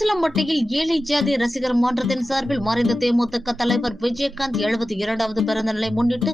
முசலம்பட்டியில் ஏழை ஜாதி ரசிகர் மன்றத்தின் சார்பில் மறைந்த தேமுதிக தலைவர் விஜயகாந்த் எழுபத்தி இரண்டாவது பிறந்த நாளை முன்னிட்டு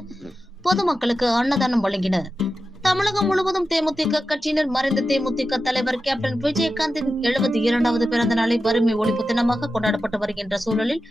பொதுமக்களுக்கு அன்னதானம் வழங்கினர். தமிழகம் முழுவதும் தேமுதிக கட்சியினர் மறைந்த தேமுதிக தலைவர் கேப்டன் விஜயகாந்தின் எழுபத்தி இரண்டாவது பிறந்த நாளை வறுமை ஒழிப்பு தினமாக கொண்டாடப்பட்டு வருகின்ற சூழலில்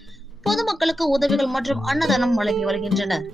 பொதுமக்களுக்கு உதவிகள் மற்றும் அன்னதானம் வழங்கி வருகின்றனர்.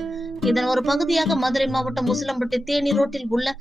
இதன் ஒரு பகுதியாக மதுரை மாவட்டம் முசலம்பட்டி தேனி ரோட்டில் உள்ள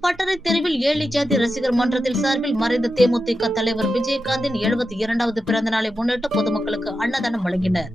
பட்டறை தெருவில் ஏழை ஜாதி ரசிகர் மன்றத்தில் சார்பில் மறைந்த தேமுதிக தலைவர் விஜயகாந்தின் எழுபத்தி இரண்டாவது பிறந்த நாளை முன்னிட்டு பொதுமக்களுக்கு அன்னதானம் வழங்கினர்.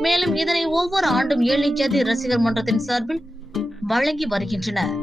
மேலும் இதனை ஒவ்வொரு ஆண்டும் ஏழை ஜாதி ரசிகர் மன்றத்தின் சார்பில் வழங்கி வருகின்றனர்.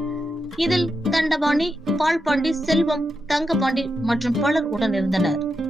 இதில் தண்டபாணி பால்பாண்டி செல்வம் தங்கபாண்டி மற்றும் பலர் உடனிருந்தனர். இருந்தனர்